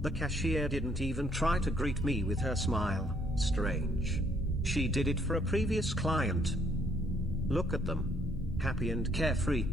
The cashier didn't even try to greet me with her smile. Strange. She did it for a previous client. Look at them. Happy and carefree.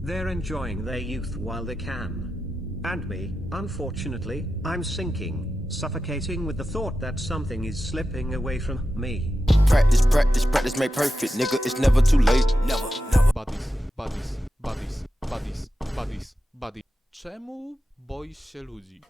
They're enjoying their youth while they can. And me, unfortunately, I'm sinking, suffocating with the thought that something is slipping away from me. Practice, practice, practice make perfect, nigga. It's never too late. Never, never. Buddies, buddies, buddies, buddies, buddies, buddies. Czemu boisz się ludzi?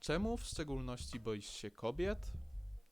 Czemu w szczególności boisz się kobiet?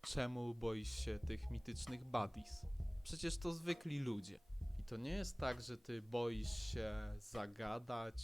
Czemu boisz się tych mitycznych buddies? Przecież to zwykli ludzie. I to nie jest tak, że ty boisz się zagadać,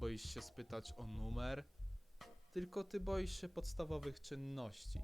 boisz się spytać o numer, tylko ty boisz się podstawowych czynności.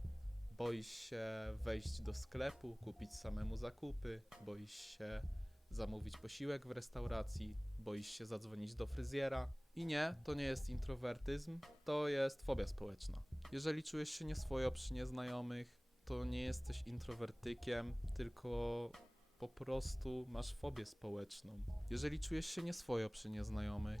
Boisz się wejść do sklepu, kupić samemu zakupy, boisz się zamówić posiłek w restauracji, boisz się zadzwonić do fryzjera. I nie, to nie jest introwertyzm, to jest fobia społeczna. Jeżeli czujesz się nieswojo przy nieznajomych, to nie jesteś introwertykiem, tylko po prostu masz fobię społeczną. Jeżeli czujesz się nieswojo przy nieznajomych,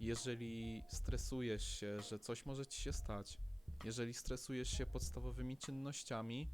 jeżeli stresujesz się, że coś może ci się stać, jeżeli stresujesz się podstawowymi czynnościami,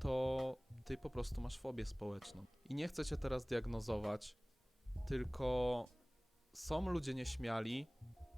to ty po prostu masz fobię społeczną. I nie chcę cię teraz diagnozować, tylko są ludzie nieśmiali,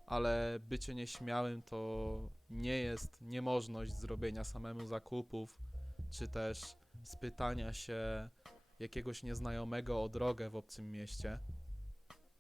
ale bycie nieśmiałym to nie jest niemożność zrobienia samemu zakupów, czy też spytania się jakiegoś nieznajomego o drogę w obcym mieście.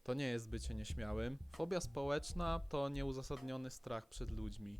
To nie jest bycie nieśmiałym. Fobia społeczna to nieuzasadniony strach przed ludźmi.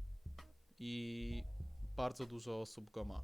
I bardzo dużo osób go ma.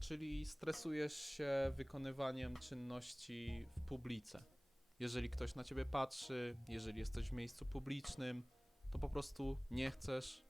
Czyli stresujesz się wykonywaniem czynności w publice. Jeżeli ktoś na ciebie patrzy, jeżeli jesteś w miejscu publicznym, to po prostu nie chcesz,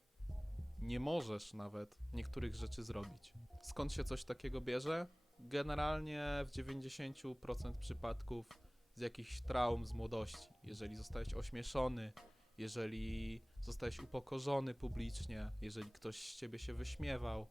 nie możesz nawet niektórych rzeczy zrobić. Skąd się coś takiego bierze? Generalnie w 90% przypadków z jakichś traum z młodości. Jeżeli zostałeś ośmieszony, jeżeli zostałeś upokorzony publicznie, jeżeli ktoś z ciebie się wyśmiewał,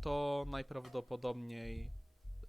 to najprawdopodobniej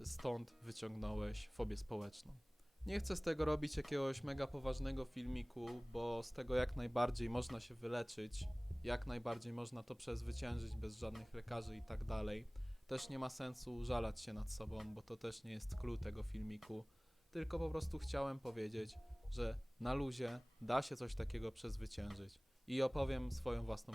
stąd wyciągnąłeś fobię społeczną. Nie chcę z tego robić jakiegoś mega poważnego filmiku, bo z tego jak najbardziej można się wyleczyć, jak najbardziej można to przezwyciężyć bez żadnych lekarzy i tak dalej. Też nie ma sensu żalać się nad sobą, bo to też nie jest clue tego filmiku. Tylko po prostu chciałem powiedzieć, że na luzie da się coś takiego przezwyciężyć. I opowiem swoją własną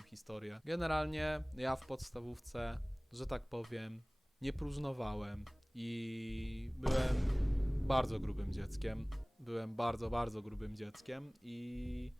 historię. Generalnie ja w podstawówce, że tak powiem, nie próżnowałem i byłem bardzo grubym dzieckiem. Byłem bardzo, bardzo grubym dzieckiem i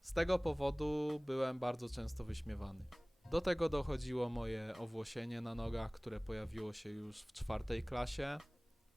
z tego powodu byłem bardzo często wyśmiewany. Do tego dochodziło moje owłosienie na nogach, które pojawiło się już w czwartej klasie.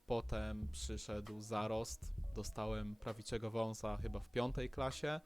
Potem przyszedł zarost, dostałem prawiczego wąsa chyba w piątej klasie.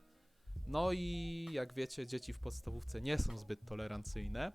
No i jak wiecie, dzieci w podstawówce nie są zbyt tolerancyjne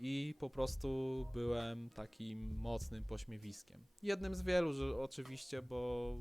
i po prostu byłem takim mocnym pośmiewiskiem. Jednym z wielu, że oczywiście, bo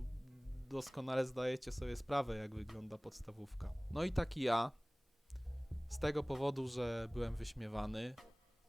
doskonale zdajecie sobie sprawę, jak wygląda podstawówka. No i taki ja, z tego powodu, że byłem wyśmiewany,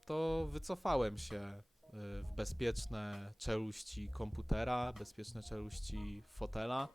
to wycofałem się y, w bezpieczne czeluści komputera, bezpieczne czeluści fotela.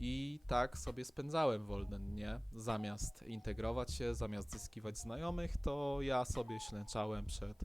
I tak sobie spędzałem wolne dnie. Zamiast integrować się, zamiast zyskiwać znajomych, to ja sobie ślęczałem przed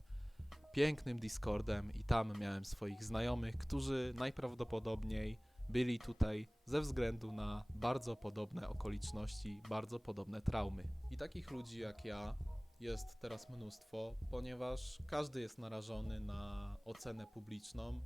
pięknym Discordem i tam miałem swoich znajomych, którzy najprawdopodobniej byli tutaj ze względu na bardzo podobne okoliczności, bardzo podobne traumy. I takich ludzi jak ja jest teraz mnóstwo, ponieważ każdy jest narażony na ocenę publiczną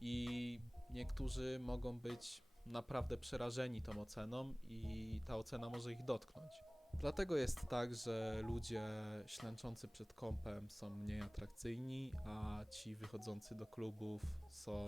i niektórzy mogą być naprawdę przerażeni tą oceną i ta ocena może ich dotknąć. Dlatego jest tak, że ludzie ślęczący przed kąpem są mniej atrakcyjni, a ci wychodzący do klubów są,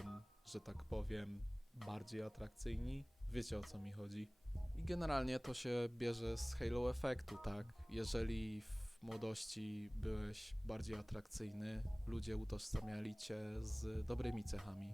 że tak powiem, bardziej atrakcyjni. Wiecie o co mi chodzi. I generalnie to się bierze z halo efektu, tak? Jeżeli w młodości byłeś bardziej atrakcyjny, ludzie utożsamiali cię z dobrymi cechami.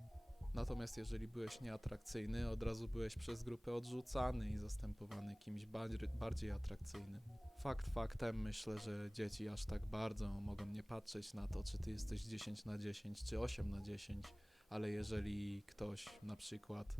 Natomiast jeżeli byłeś nieatrakcyjny, od razu byłeś przez grupę odrzucany i zastępowany kimś bardziej, atrakcyjnym. Fakt faktem, myślę, że dzieci aż tak bardzo mogą nie patrzeć na to, czy ty jesteś 10 na 10 czy 8 na 10, ale jeżeli ktoś na przykład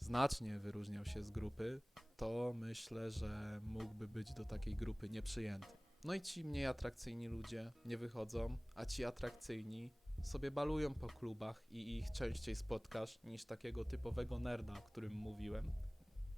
znacznie wyróżniał się z grupy, to myślę, że mógłby być do takiej grupy nieprzyjęty. No i ci mniej atrakcyjni ludzie nie wychodzą, a ci atrakcyjni sobie balują po klubach i ich częściej spotkasz niż takiego typowego nerda, o którym mówiłem.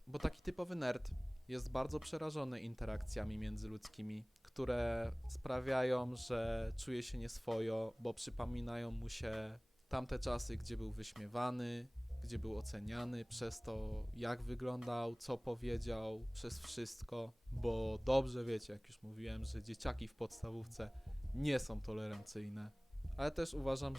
Bo taki typowy nerd jest bardzo przerażony interakcjami międzyludzkimi, które sprawiają, że czuje się nieswojo, bo przypominają mu się tamte czasy, gdzie był wyśmiewany, gdzie był oceniany przez to, jak wyglądał, co powiedział, przez wszystko, bo dobrze wiecie, jak już mówiłem, że dzieciaki w podstawówce nie są tolerancyjne. Ale też uważam,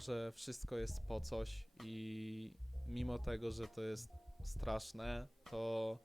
że wszystko jest po coś i mimo tego, że to jest straszne, to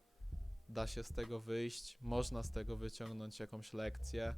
da się z tego wyjść, można z tego wyciągnąć jakąś lekcję.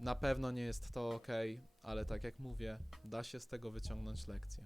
Na pewno nie jest to ok, ale tak jak mówię, da się z tego wyciągnąć lekcję.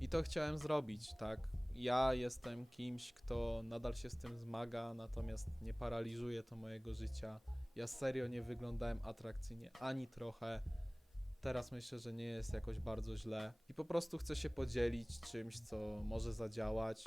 I to chciałem zrobić, tak? Ja jestem kimś, kto nadal się z tym zmaga, natomiast nie paraliżuje to mojego życia. Ja serio nie wyglądałem atrakcyjnie ani trochę. Teraz myślę, że nie jest jakoś bardzo źle. I po prostu chcę się podzielić czymś, co może zadziałać.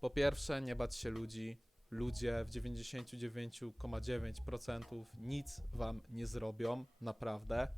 Po pierwsze, nie bać się ludzi. Ludzie w 99,9% nic wam nie zrobią, naprawdę.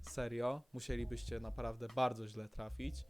Serio, musielibyście naprawdę bardzo źle trafić.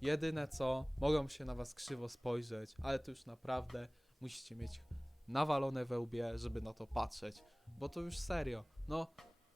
Jedyne co, mogą się na was krzywo spojrzeć, ale to już naprawdę musicie mieć nawalone we łbie, żeby na to patrzeć. Bo to już serio. No,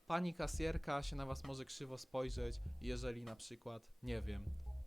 pani kasjerka się na was może krzywo spojrzeć, jeżeli na przykład, nie wiem.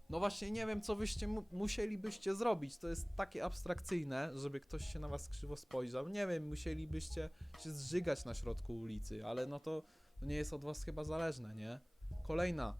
No właśnie, nie wiem, co wyście mu musielibyście zrobić. To jest takie abstrakcyjne, żeby ktoś się na was krzywo spojrzał. Nie wiem, musielibyście się zżygać na środku ulicy, ale no to, to nie jest od was chyba zależne, nie? Kolejna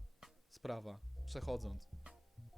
sprawa, przechodząc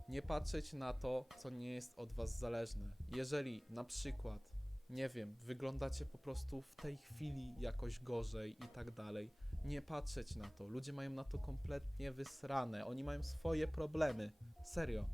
nie patrzeć na to, co nie jest od was zależne. Jeżeli na przykład, nie wiem, wyglądacie po prostu w tej chwili jakoś gorzej i tak dalej, nie patrzeć na to. Ludzie mają na to kompletnie wysrane. Oni mają swoje problemy. Serio.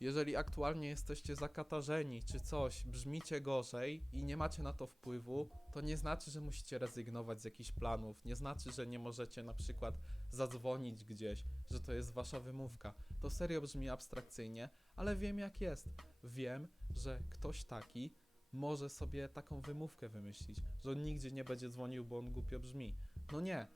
Jeżeli aktualnie jesteście zakatarzeni czy coś, brzmicie gorzej i nie macie na to wpływu, to nie znaczy, że musicie rezygnować z jakichś planów. Nie znaczy, że nie możecie na przykład zadzwonić gdzieś, że to jest wasza wymówka. To serio brzmi abstrakcyjnie, ale wiem jak jest. Wiem, że ktoś taki może sobie taką wymówkę wymyślić, że on nigdzie nie będzie dzwonił, bo on głupio brzmi. No nie,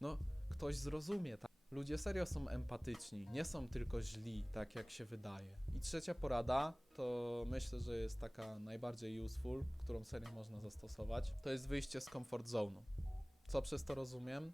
no ktoś zrozumie, tak? Ludzie serio są empatyczni, nie są tylko źli, tak jak się wydaje. I trzecia porada, to myślę, że jest taka najbardziej useful, którą serio można zastosować, to jest wyjście z comfort zone'u. Co przez to rozumiem?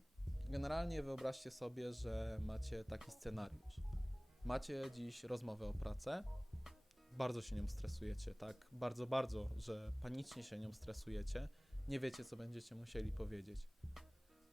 Generalnie wyobraźcie sobie, że macie taki scenariusz. Macie dziś rozmowę o pracę, bardzo się nią stresujecie, tak? Bardzo, bardzo, że panicznie się nią stresujecie, nie wiecie, co będziecie musieli powiedzieć.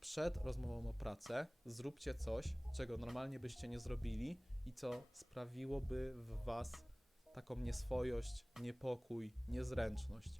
Przed rozmową o pracę zróbcie coś, czego normalnie byście nie zrobili i co sprawiłoby w was taką nieswojość, niepokój, niezręczność.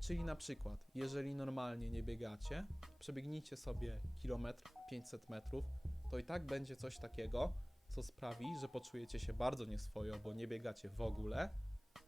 Czyli na przykład, jeżeli normalnie nie biegacie, przebiegnijcie sobie kilometr, 500 metrów, to i tak będzie coś takiego, co sprawi, że poczujecie się bardzo nieswojo, bo nie biegacie w ogóle,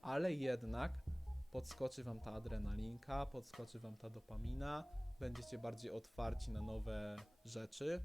ale jednak podskoczy wam ta adrenalinka, podskoczy wam ta dopamina, będziecie bardziej otwarci na nowe rzeczy.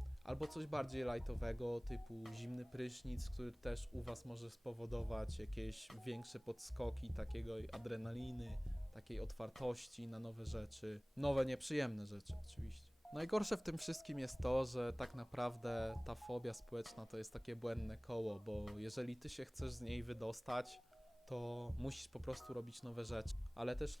Albo coś bardziej lightowego, typu zimny prysznic, który też u was może spowodować jakieś większe podskoki takiego adrenaliny, takiej otwartości na nowe rzeczy, nowe nieprzyjemne rzeczy oczywiście. Najgorsze w tym wszystkim jest to, że tak naprawdę ta fobia społeczna to jest takie błędne koło, bo jeżeli ty się chcesz z niej wydostać, to musisz po prostu robić nowe rzeczy. Ale też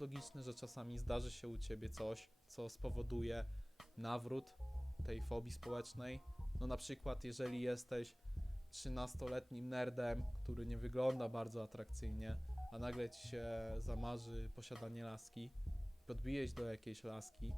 logiczne, że czasami zdarzy się u ciebie coś, co spowoduje nawrót tej fobii społecznej. No na przykład, jeżeli jesteś 13-letnim nerdem, który nie wygląda bardzo atrakcyjnie, a nagle ci się zamarzy posiadanie laski, podbijesz do jakiejś laski,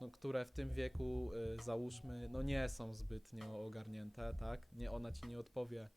no, które w tym wieku, y, załóżmy, no nie są zbytnio ogarnięte, tak? Nie, ona ci nie odpowie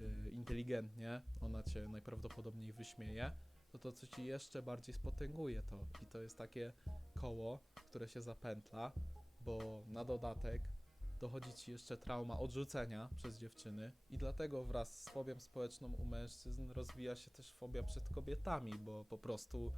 y, inteligentnie, ona cię najprawdopodobniej wyśmieje, to to, co ci jeszcze bardziej spotęguje to. I to jest takie koło, które się zapętla, bo na dodatek dochodzi ci jeszcze trauma odrzucenia przez dziewczyny i dlatego wraz z fobią społeczną u mężczyzn rozwija się też fobia przed kobietami, bo po prostu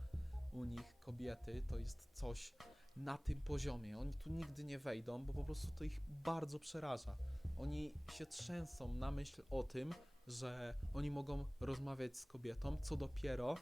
u nich kobiety to jest coś na tym poziomie. Oni tu nigdy nie wejdą, bo po prostu to ich bardzo przeraża. Oni się trzęsą na myśl o tym, że oni mogą rozmawiać z kobietą, co dopiero,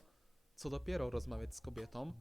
co dopiero rozmawiać z kobietą,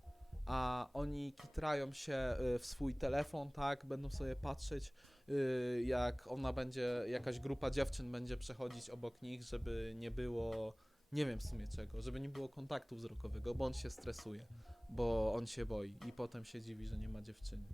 a oni kitrają się y, w swój telefon, tak, będą sobie patrzeć, y, jak ona będzie, jakaś grupa dziewczyn będzie przechodzić obok nich, żeby nie było, nie wiem w sumie czego, żeby nie było kontaktu wzrokowego, bo on się stresuje, bo on się boi i potem się dziwi, że nie ma dziewczyny.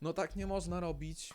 No tak nie można robić,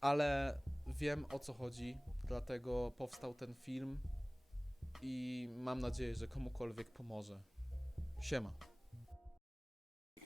ale wiem o co chodzi, dlatego powstał ten film i mam nadzieję, że komukolwiek pomoże. Siema.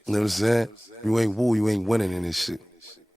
You know what I'm saying? You ain't woo, you ain't winning in this shit.